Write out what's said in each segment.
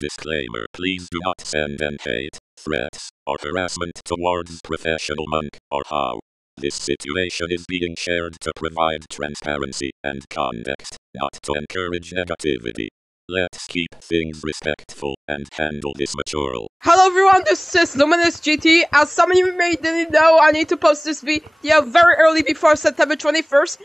Disclaimer Please do not send any hate, threats, or harassment towards professional Monke or Hawa. This situation is being shared to provide transparency and context, not to encourage negativity. Let's keep things respectful and handle this mature. Hello everyone, this is Luminous GT. As some of you may didn't know, I need to post this video very early before September 21st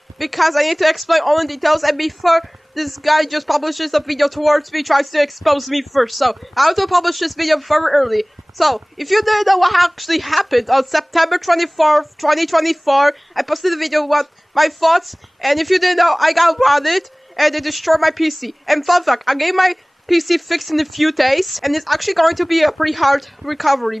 because I need to explain all the details and before this guy just publishes a video towards me, tries to expose me first. So, I have to publish this video very early. So, if you didn't know what actually happened on September 24th, 2024, I posted a video with my thoughts, and if you didn't know, I got robbed, and they destroyed my PC. And fun fact, I gave my PC fixed in a few days, and it's actually going to be a pretty hard recovery,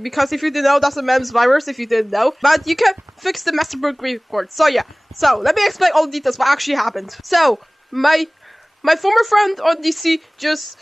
because if you didn't know, that's a MEMZ virus, if you didn't know. But you can fix the master boot record. So yeah, so let me explain all the details, what actually happened. So, my my former friend on DC just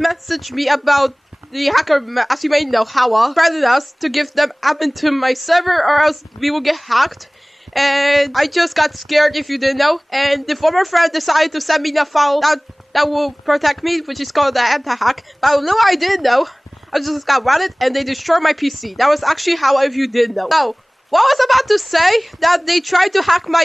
messaged me about the hacker, as you may know, Hawa, threatened us to give them admin to my server or else we will get hacked. And I just got scared if you didn't know. And the former friend decided to send me the file that, that will protect me, which is called the anti-hack. But no, I didn't know. I just got routed and they destroyed my PC. That was actually how if you didn't know. So, what I was about to say that they tried to hack my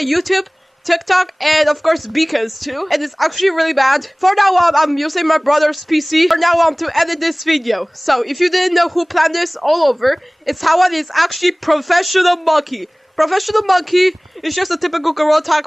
YouTube TikTok, and of course beacons too. And it's actually really bad. For now on, I'm using my brother's PC for now on to edit this video. So if you didn't know who planned this all over, it's how it is actually Professional Monkey. Professional Monkey is just a typical Gorilla Tag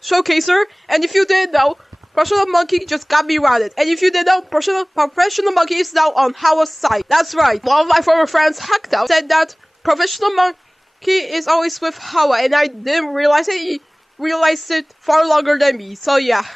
showcaser. And if you didn't know, Professional Monkey just got me routed. And if you didn't know, Professional, Professional Monkey is now on Hawa's side. That's right. One of my former friends hacked out said that Professional Monkey is always with Howard, and I didn't realize it realized it far longer than me. So yeah,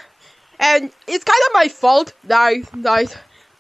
and it's kind of my fault that I, that I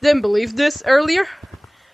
didn't believe this earlier.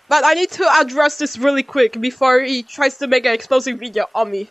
But I need to address this really quick before he tries to make an exposing video on me.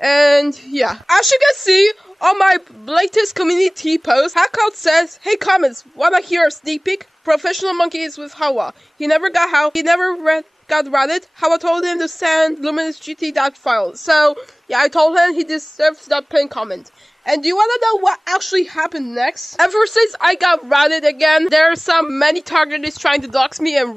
And yeah, as you can see on my latest community post, Hackout says, Hey comments, wanna hear a sneak peek? Professional monkey is with Hawa. He never got how he never read got routed, Hawa told him to send Luminous GT that file. So, yeah, I told him he deserves that pin comment. And do you want to know what actually happened next? Ever since I got routed again, there are some many targets trying to dox me and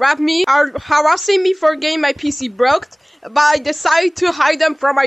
rap me, are harassing me for getting my PC broke, but I decided to hide them from my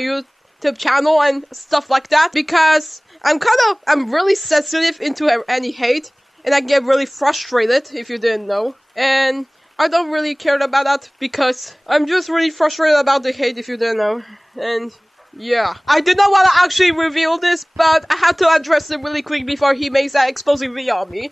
YouTube channel and stuff like that because I'm kind of, I'm really sensitive into any hate, and I get really frustrated if you didn't know. And I don't really care about that because I'm just really frustrated about the hate if you didn't know. And yeah. I did not want to actually reveal this, but I had to address it really quick before he makes that exposing video on me.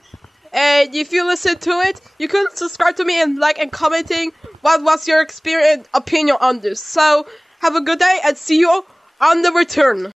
And if you listen to it, you can subscribe to me and like and commenting what was your experience opinion on this. So have a good day and see you on the return.